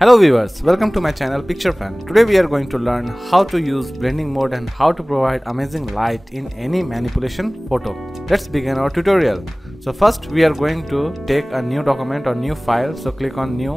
Hello viewers, welcome to my channel Picture Fun. Today we are going to learn how to use blending mode and how to provide amazing light in any manipulation photo. Let's begin our tutorial. So first we are going to take a new document or new file. So click on new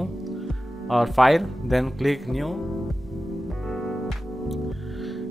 or file then click new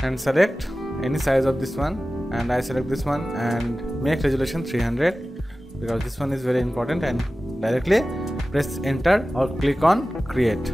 and select any size of this one and I select this one and make resolution 300 because this one is very important and directly press enter or click on create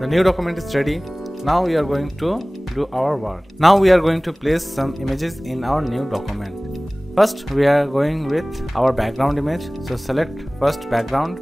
the new document is ready. Now we are going to do our work. Now we are going to place some images in our new document. First we are going with our background image. So select first background.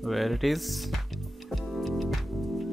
Where it is.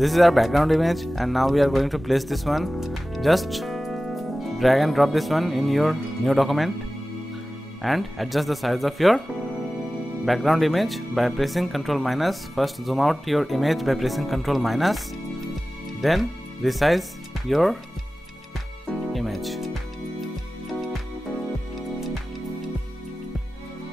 This is our background image and now we are going to place this one. Just drag and drop this one in your new document and adjust the size of your background image by pressing ctrl minus. First zoom out your image by pressing ctrl minus. Then resize your image.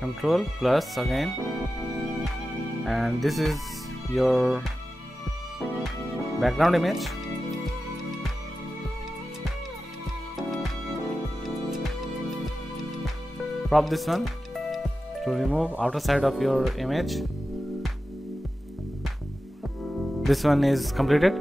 Control plus again. And this is your background image crop this one to remove outer side of your image. This one is completed.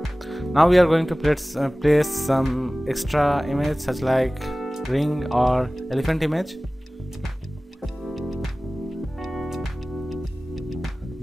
Now we are going to place, uh, place some extra image such like ring or elephant image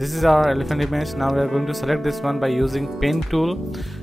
this is our elephant image. Now we are going to select this one by using pen tool.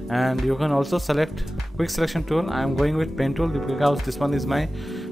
And you can also select quick selection tool. I am going with pen tool because this one is my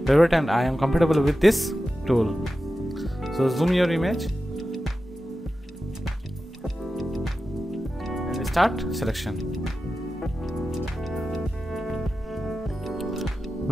favorite and i am comfortable with this tool. So zoom your image. And start selection.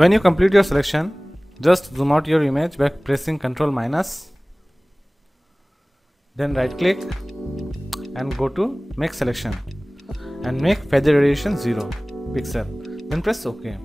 When you complete your selection just zoom out your image by pressing ctrl minus then right click and go to make selection and make feather radiation 0 pixel. Then press ok.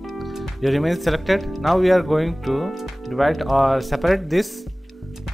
Your image is selected. Now we are going to divide or separate this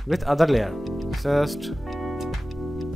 with other layer. Just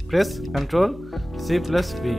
press ctrl c plus v.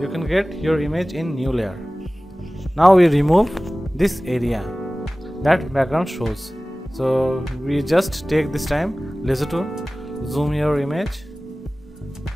You can get your image in new layer. Now we remove this area that background shows. So we just take this time lasso tool zoom your image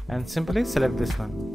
and simply select this one.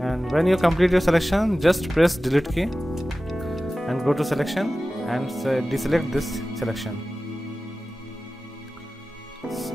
And when you complete your selection just press delete key and go to selection and deselect this selection.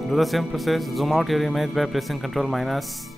Do the same process zoom out your image by pressing ctrl minus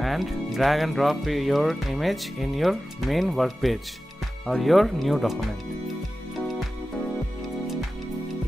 and drag and drop your image in your main work page or your new document.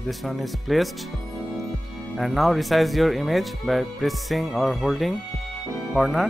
This one is placed. And now resize your image by pressing or holding corner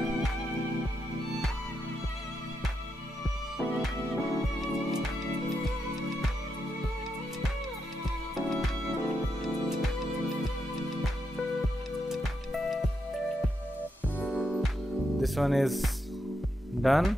is done.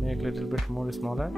Make a little bit more smaller.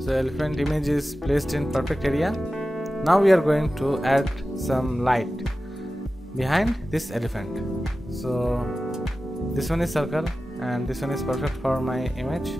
So elephant image is placed in perfect area. Now we are going to add some light behind this elephant. So this one is circle and this one is perfect for my image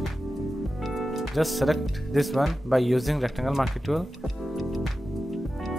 just select this one by using rectangle marquee tool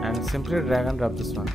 and simply drag and drop this one.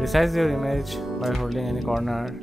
Resize your image by holding any corner.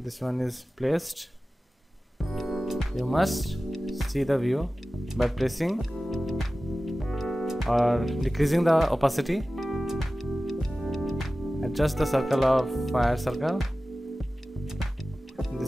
This one is placed. You must see the view by pressing or decreasing the opacity. Adjust the circle of fire circle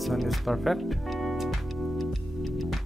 this one is perfect.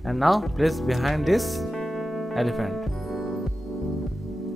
And now place behind this elephant.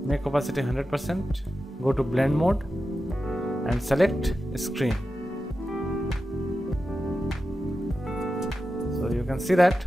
Make opacity 100% go to blend mode and select screen. So you can see that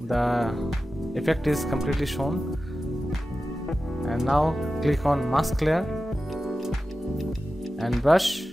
the effect is completely shown. And now click on mask layer and brush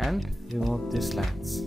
and remove these lines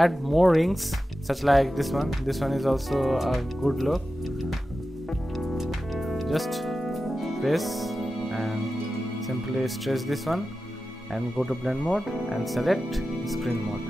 add more rings such like this one. This one is also a good look. Just press and simply stretch this one and go to blend mode and select screen mode.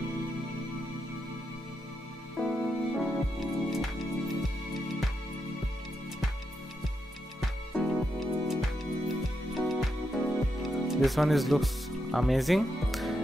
This one is looks amazing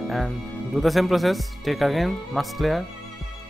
and do the same process. Take again mask layer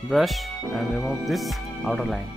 brush and remove this outer line.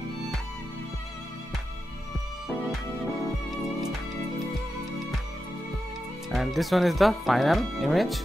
And this one is the final image.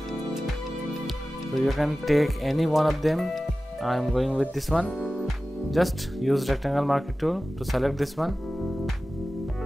So you can take any one of them. I'm going with this one. Just use rectangle marquee tool to select this one.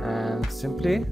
And simply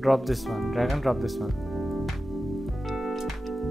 drop this one. Drag and drop this one.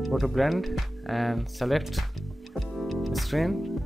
Go to blend and select screen.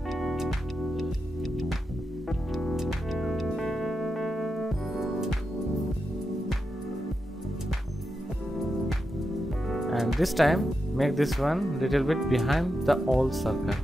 And this time make this one little bit behind the old circle.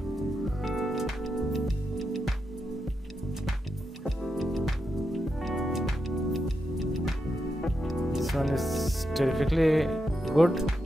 This one is terrifically good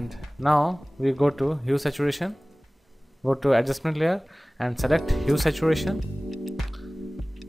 and now we go to hue saturation. Go to adjustment layer and select hue saturation.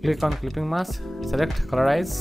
Click on clipping mask select colorize.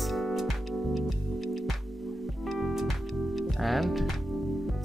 And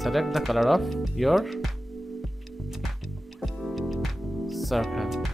select the color of your circle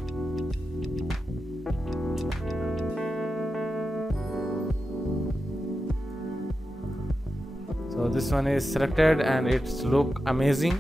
so this one is selected and it's look amazing.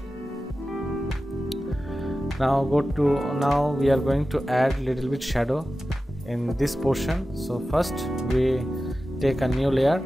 Now go to now we are going to add little bit shadow in this portion. So first we take a new layer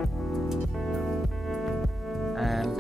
and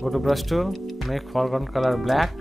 go to brush tool make foreground color black.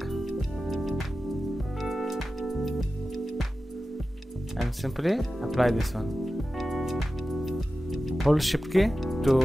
And simply apply this one hold shift key to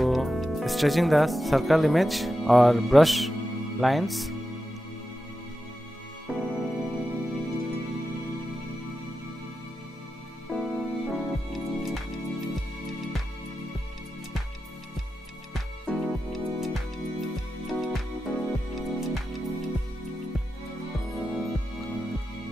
stretching the circle image or brush lines.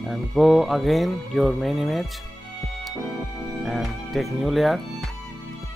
And go again your main image and take new layer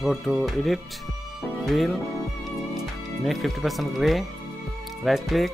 go to edit fill make 50% gray right click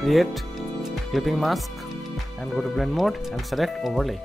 create clipping mask and go to blend mode and select overlay.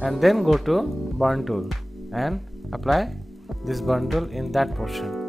And then go to burn tool and apply this burn tool in that portion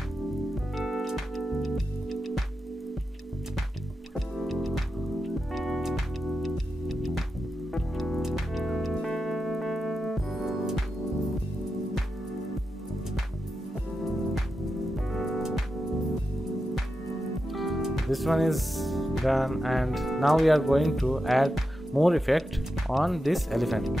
this one is done and now we are going to add more effect on this elephant.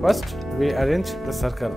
First we arrange the circle.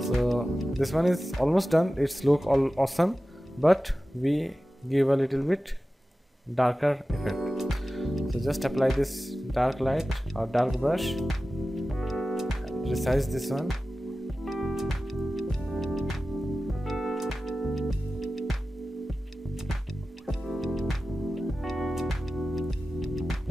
So this one is almost done. It's look all awesome but we give a little bit darker effect. So just apply this dark light or dark brush. Resize this one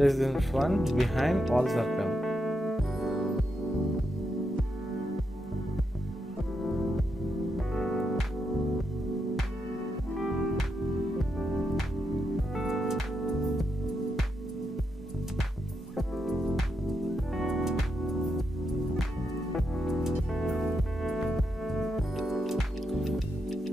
is in front behind all circle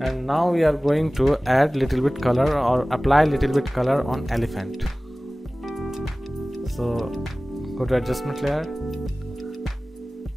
and now we are going to add little bit color or apply little bit color on elephant so go to adjustment layer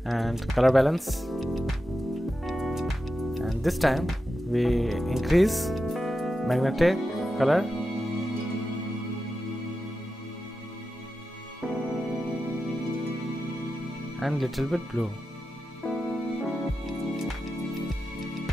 and color balance. And this time we increase magnetic color. And little bit blue.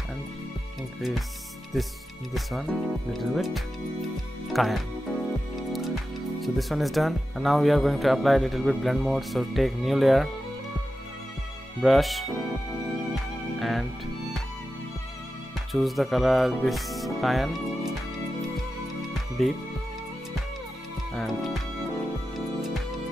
And increase this this one little bit. Cyan so this one is done. And now we are going to apply a little bit blend mode. So take new layer brush and choose the color this cyan deep and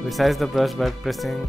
resize the brush by pressing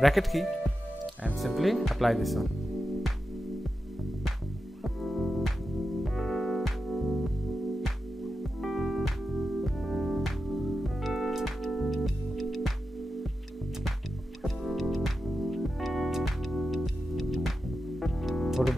bracket key and simply apply this one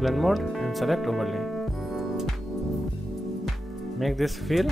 blend mode and select overlay make this fill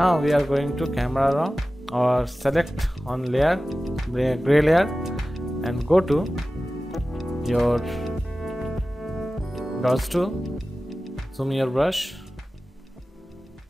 now we are going to camera raw or select on layer gray layer and go to your dodge tool zoom your brush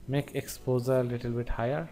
make exposure a little bit higher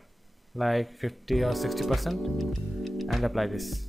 like 50 or 60 percent and apply this.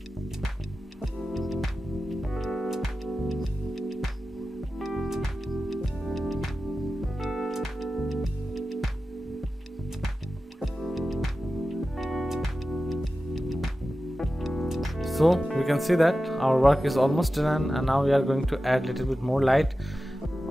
So we can see that our work is almost done and now we are going to add little bit more light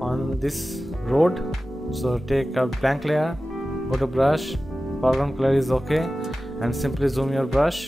on this road. So take a blank layer go to brush foreground color is okay and simply zoom your brush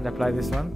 and apply this one.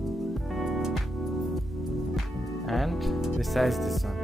And resize this one.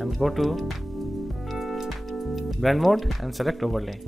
And go to blend mode and select overlay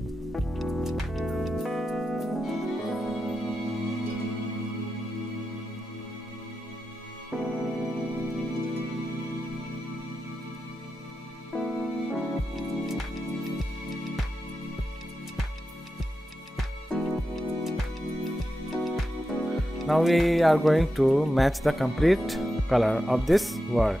are going to match the complete color of this work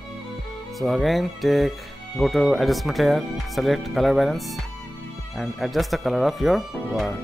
so again take go to adjustment layer select color balance and adjust the color of your work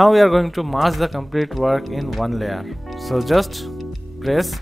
now we are going to mask the complete work in one layer. So just press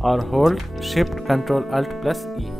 or hold shift control alt plus e.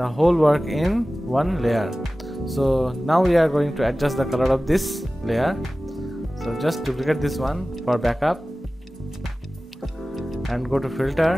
The whole work in one layer. So now we are going to adjust the color of this layer. So just duplicate this one for backup. And go to filter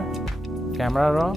camera raw.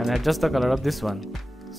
And adjust the color of this one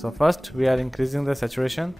so first we are increasing the saturation.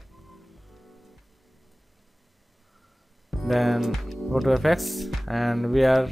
Then go to effects and we are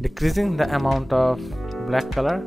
decreasing the amount of black color.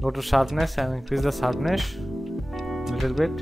Go to sharpness and increase the sharpness a little bit.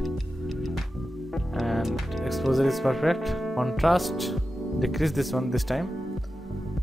And exposure is perfect. Contrast decrease this one this time.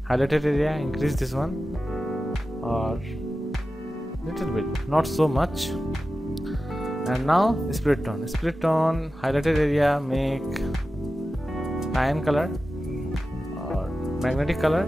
Highlighted area increase this one little bit not so much. And now split tone. Split tone highlighted area make cyan color or magnetic color.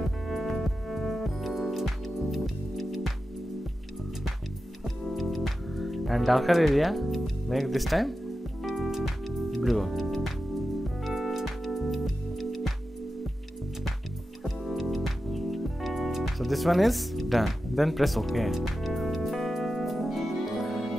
And darker area make this time blue. So this one is done. Then press ok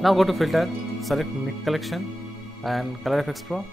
now go to filter select Nik collection and color Efex Pro.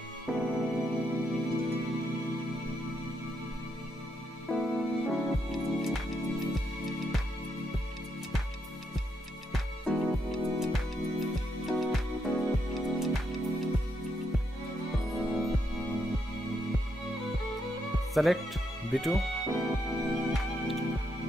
Select B2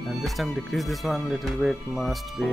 and this time decrease this one little bit must be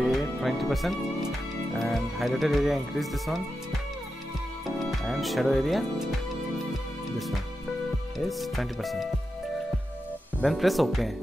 20% and highlighted area increase this one and shadow area this one is 20% then press ok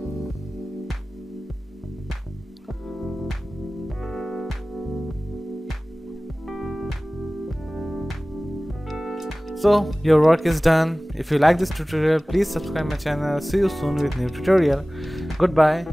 So your work is done. If you like this tutorial, please subscribe my channel. See you soon with new tutorial. Goodbye.